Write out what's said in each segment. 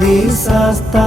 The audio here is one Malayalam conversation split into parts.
ദീസാസ്താവാകഞ്ഞ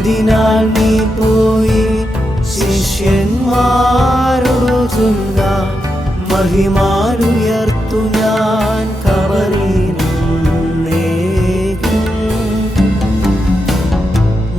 അതിനാൽ നീ പോയി ശിഷ്യന്മാരോതുന്ന മഹിമാനുയർത്തു ഞാൻ കവറിനേക്കും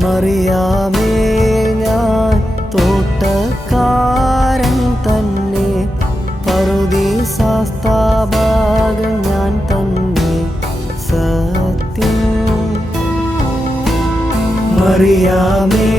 മറിയാമേ ഞാൻ തോട്ടക്കാരൻ തന്നെ. പറുതി സാസ്താപ അറിയാമേ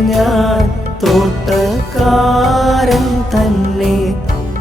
ഞാൻ തോട്ടക്കാരൻ തന്നെ.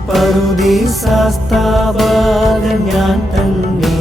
പറുദീസാസ്താവാകൻ ഞാൻ തന്നെ.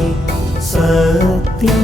സത്യം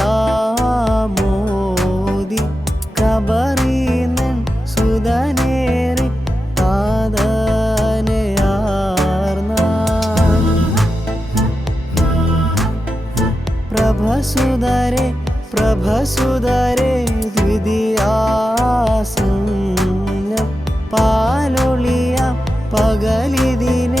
പകലിതിനെ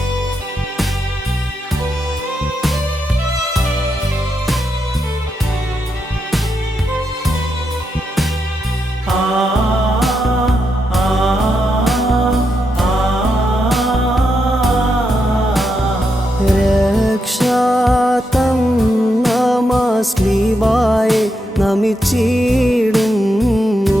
നമിച്ചിടുന്നു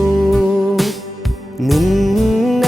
നിന്നാഗമനെ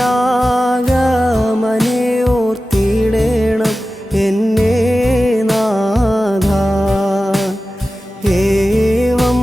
ഓർത്തിടേണം എന്നെ നാഥ. ഏവം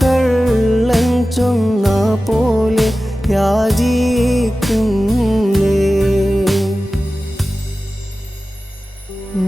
കള്ളൻ ചൊന്ന പോലെ യാചിക്കുന്നേ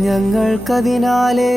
ഞങ്ങൾക്കതിനാലേ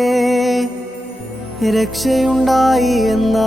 രക്ഷയുണ്ടായി എന്ന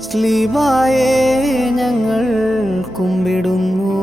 സ്ലീബായെ ഞങ്ങൾ കുമ്പിടുന്നു.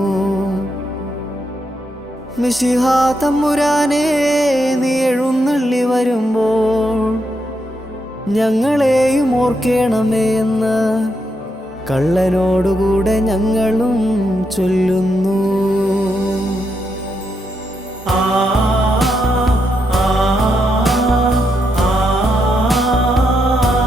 മിശിഹാ തമ്പുരാനെ നീ എഴുന്നള്ളി വരുമ്പോൾ ഞങ്ങളെയും ഓർക്കേണമേ എന്ന് കള്ളനോടുകൂടെ ഞങ്ങളും ചൊല്ലുന്നു. രക്ഷാതം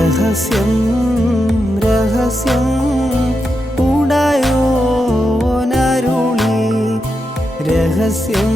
രഹസ്യം രഹസ്യം ഉടയോനരുളി രഹസ്യം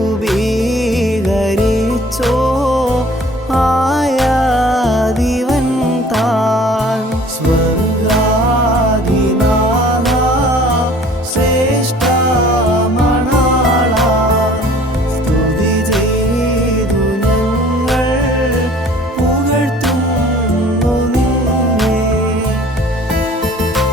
രൂപീകരിച്ചോ?